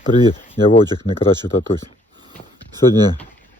Привіт, я Вовчик, не найкращий татусь. Сьогодні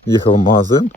їхав в магазин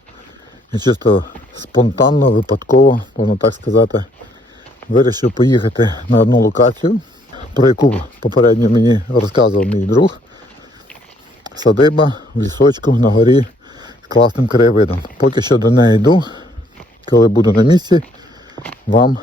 і чисто спонтанно, випадково, можна так сказати, вирішив поїхати на одну локацію, про яку попередньо мені розказував мій друг. Садиба в лісочку на горі з класним краєвидом. Поки що до неї йду, коли буду на місці, вам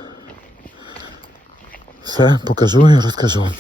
все покажу і розкажу.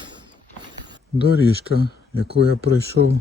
Доріжка, яку я пройшов.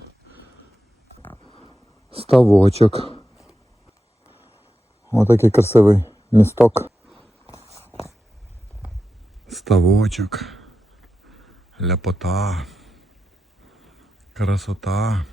Ставочок. Отакий красивий місток. Ставочок. Ляпота. Красота.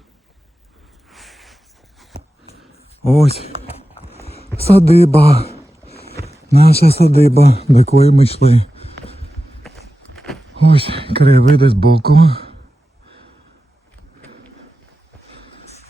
Ось садиба. Наша садиба, до якої ми йшли. Ось краєвиди збоку.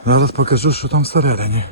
Зараз покажу, що там всередині.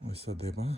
Ось садиба.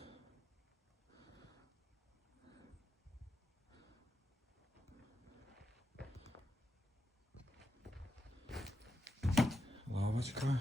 Лавочка.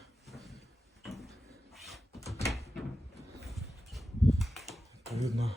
Відповідно,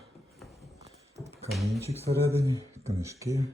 камінчик всередині, книжки.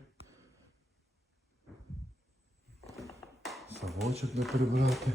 Совочок де прибрати,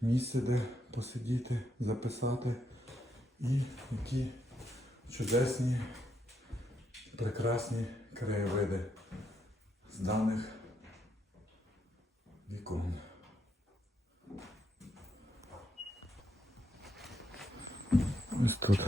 місце, де посидіти, записати і які чудесні, прекрасні краєвиди з даних вікон. Ось тут.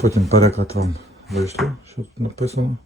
Потім переклад вам вийшло, що тут написано.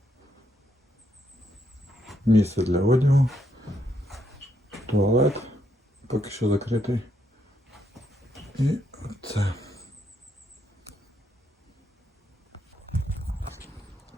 Місце для одягу. Туалет. Поки що закритий. І оце.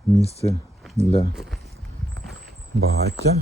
Місце для багаття.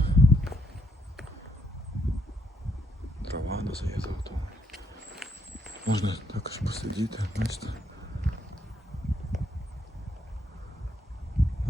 Трава на заготовлена. Можна також посидіти, бачите.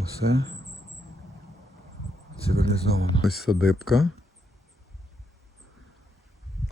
Усе цивілізовано. Ось садибка.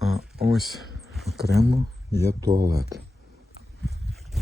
А ось окремо є туалет.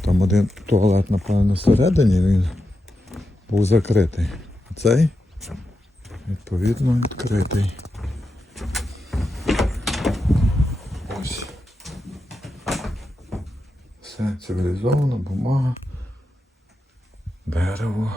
Там один туалет, напевно, всередині він був закритий. А цей, відповідно, відкритий. Ось. Все цивілізовано, бумага, дерево.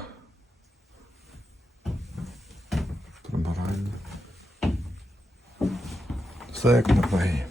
Все як на баї.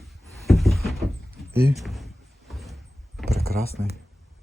І прекрасний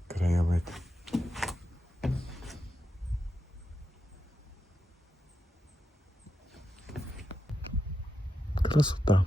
краєвид. Красота.